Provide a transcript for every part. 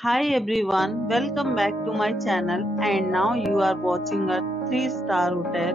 Hi everyone, welcome back to my channel and now you are watching a 3 star hotel.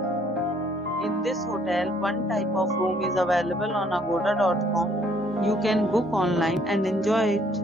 In this hotel, one type of room is available on agoda.com. You can book online and enjoy it.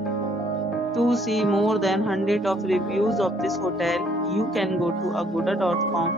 To see more than 100 of reviews of this hotel, you can go to agoda.com.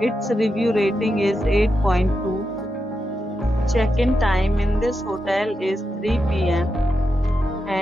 Its review rating is 8.2. Check-in time in this hotel is 3 pm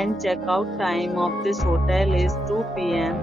and checkout time of this hotel is 2 pm.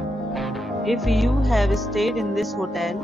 If you have stayed in this hotel,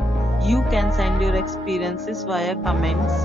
you can send your experiences via comments.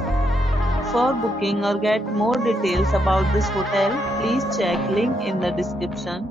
For booking or get more details about this hotel, please check link in the description.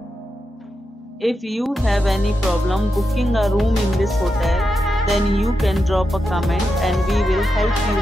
If you have any problem booking a room in this hotel, then you can drop a comment and we will help you.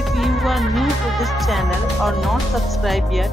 If you are new to this channel or not subscribed yet,